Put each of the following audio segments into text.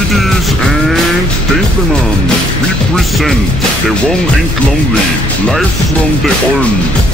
Ladies and gentlemen, we present the one and lonely, live from the Ulm.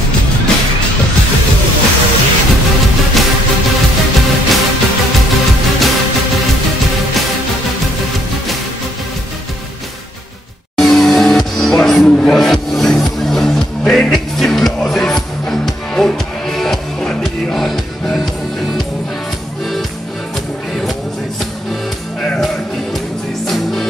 was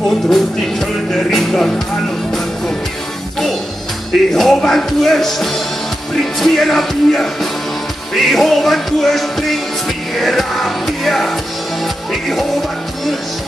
und ruft die Kölnerin dann an und dann so, ich hab ein Durst, bringt's mir ein Bier, ich hab ein Durst, bringt's mir ein Bier, ich hab ein Durst,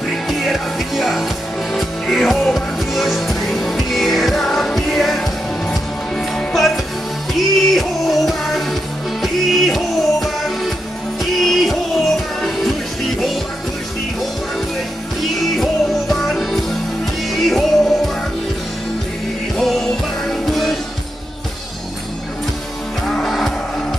bring mir ein Bier, ich hab ein Durst, bring mir ein Bier. Ich hab ein,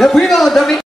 The Bruno Domingo.